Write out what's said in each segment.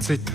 Цить.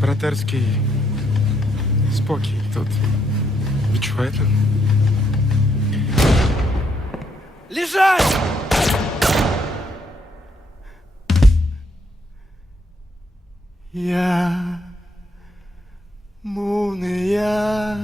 Братерський спокій тут. Відчуваєте? Лежать! Я був не я.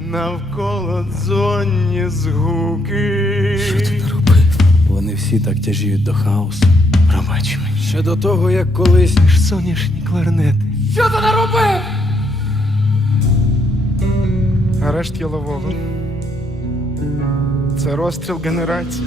Навколо дзонні згуки. Вони всі так тяжіють до хаосу. Пробач мені. Ще до того, як колись. Ж Соняшні кларнети. Що ти наробив? Арешт Ялового. Це розстріл генерації.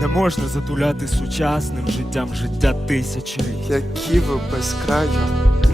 Не можна затуляти сучасним життям життя тисячоліть. Які ви без краю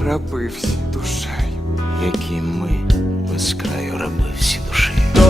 раби всі душею. які ми без краю раби всі душі. До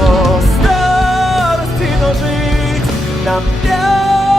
старості дожить, нам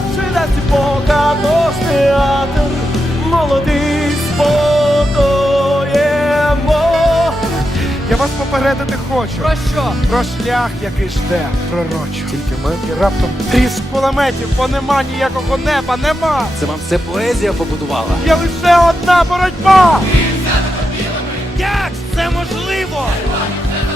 дасть Бога наш театр, молодий спокоємо. Я вас попередити хочу. Про що? Про шлях, який жде пророчу. Тільки ми і раптом тріск кулеметів, бо нема ніякого неба, нема. Це вам все поезія побудувала. Є лише одна боротьба. Як це можливо?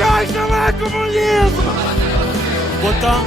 Хай живе комунізм! Бо там,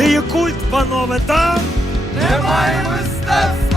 де є культ, панове, там Немає мистецтва